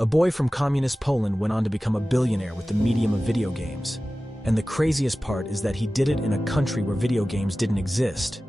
A boy from communist Poland went on to become a billionaire with the medium of video games. And the craziest part is that he did it in a country where video games didn't exist.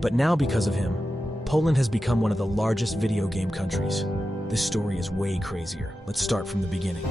But now, because of him, Poland has become one of the largest video game countries. This story is way crazier. Let's start from the beginning.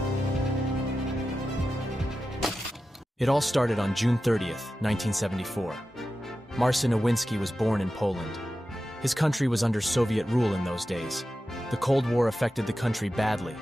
It all started on June 30th, 1974. Marcin Iwinski was born in Poland. His country was under Soviet rule in those days. The Cold War affected the country badly,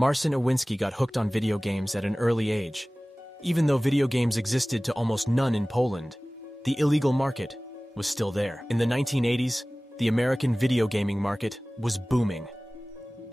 Marcin Iwinski got hooked on video games at an early age. Even though video games existed to almost none in Poland, the illegal market was still there. In the 1980s, the American video gaming market was booming.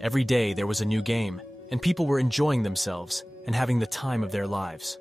Every day there was a new game, and people were enjoying themselves and having the time of their lives.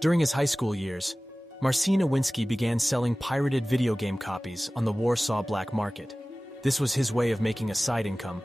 During his high school years, Marcin Iwinski began selling pirated video game copies on the Warsaw black market. This was his way of making a side income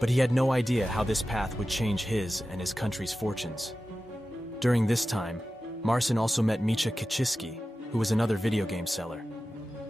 but he had no idea how this path would change his and his country's fortunes. During this time, Marcin also met Michal Kaczynski, who was another video game seller.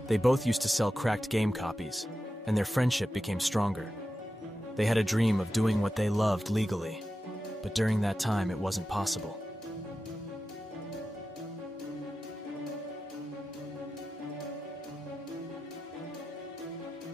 They both used to sell cracked game copies, and their friendship became stronger. They had a dream of doing what they loved legally, but during that time it wasn't possible.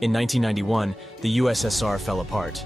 In 1991, the USSR fell apart,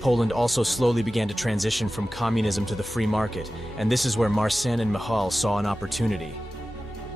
Poland also slowly began to transition from communism to the free market, and this is where Marcin and Michal saw an opportunity.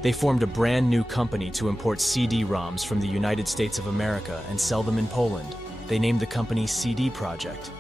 They formed a brand new company to import CD-ROMs from the United States of America and sell them in Poland. They named the company CD Projekt.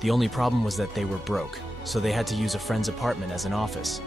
The only problem was that they were broke, so they had to use a friend's apartment as an office.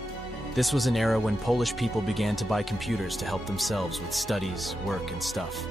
This was an era when Polish people began to buy computers to help themselves with studies, work, and stuff.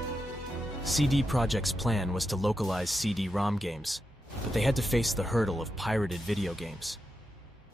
CD Projekt's plan was to localize CD-ROM games, but they had to face the hurdle of pirated video games.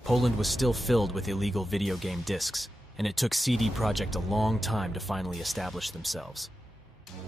Poland was still filled with illegal video game discs, and it took CD Projekt a long time to finally establish themselves.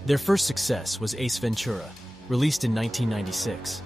Their first success was Ace Ventura, released in 1996.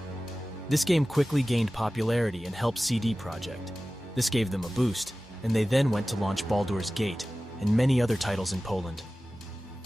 This game quickly gained popularity and helped CD Projekt. This gave them a boost, and they then went to launch Baldur's Gate and many other titles in Poland.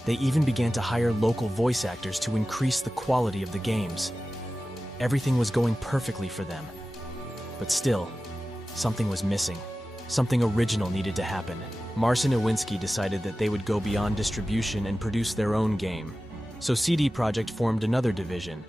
They even began to hire local voice actors to increase the quality of the games, Everything was going perfectly for them. But still, something was missing. Something original needed to happen. Marcin Iwinski decided that they would go beyond distribution and produce their own game. So CD Projekt formed another division,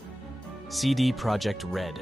CD Projekt Red.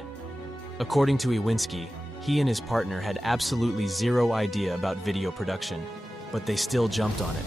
According to Iwinski, he and his partner had absolutely zero idea about video production, but they still jumped on it.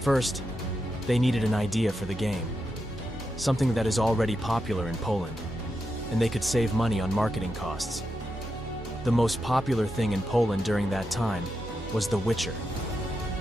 First, they needed an idea for the game, something that is already popular in Poland and they could save money on marketing costs. The most popular thing in Poland during that time was The Witcher,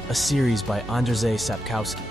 a series by Andrzej Sapkowski.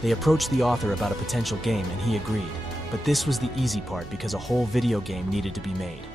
They approached the author about a potential game and he agreed, but this was the easy part because a whole video game needed to be made.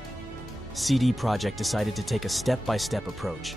CD Projekt decided to take a step-by-step -step approach.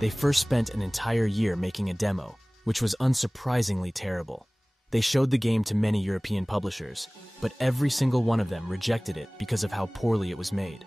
They first spent an entire year making a demo, which was unsurprisingly terrible. They showed the game to many European publishers, but every single one of them rejected it because of how poorly it was made.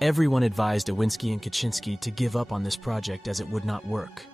Everyone advised Iwinski and Kaczynski to give up on this project as it would not work.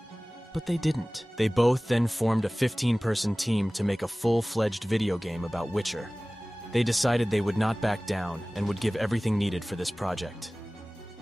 But they didn't. They both then formed a 15-person team to make a full-fledged video game about Witcher. They decided they would not back down and would give everything needed for this project.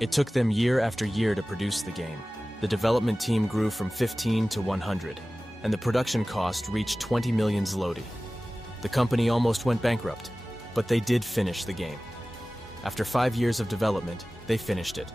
It took them year after year to produce the game. The development team grew from 15 to 100, and the production cost reached 20 million zloty. The company almost went bankrupt, but they did finish the game. After five years of development, they finished it,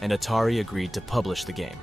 and Atari agreed to publish the game.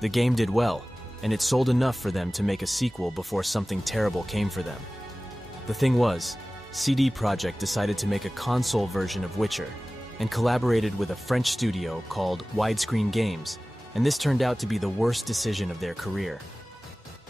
The game did well, and it sold enough for them to make a sequel before something terrible came for them. The thing was, CD Projekt decided to make a console version of Witcher, and collaborated with a French studio called Widescreen Games, and this turned out to be the worst decision of their career.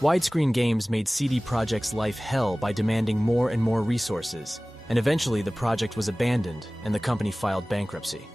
Widescreen Games made CD Projekt's life hell by demanding more and more resources, and eventually the project was abandoned and the company filed bankruptcy.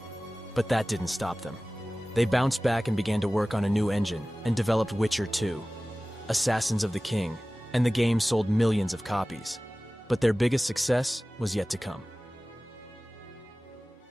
But that didn't stop them. They bounced back and began to work on a new engine and developed Witcher 2, Assassins of the King, and the game sold millions of copies. But their biggest success was yet to come.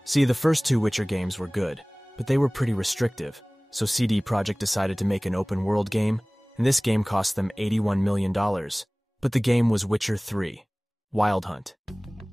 See, the first two Witcher games were good, but they were pretty restrictive, so CD Projekt decided to make an open world game and this game cost them $81 million. But the game was Witcher 3, Wild Hunt.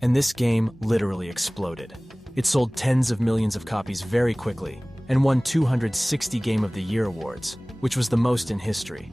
And this game literally exploded. It sold tens of millions of copies very quickly and won 260 Game of the Year awards, which was the most in history.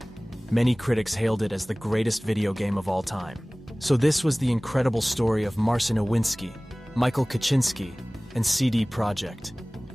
Many critics hailed it as the greatest video game of all time. So this was the incredible story of Marcin Iwinski, Michael Kaczynski, and CD Projekt.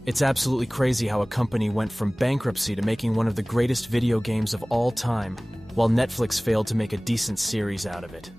It's absolutely crazy how a company went from bankruptcy to making one of the greatest video games of all time, while Netflix failed to make a decent series out of it.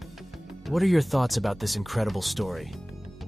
What are your thoughts about this incredible story?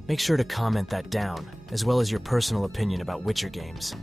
Make sure to comment that down, as well as your personal opinion about Witcher games.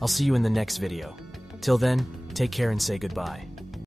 I'll see you in the next video. Till then, take care and say goodbye.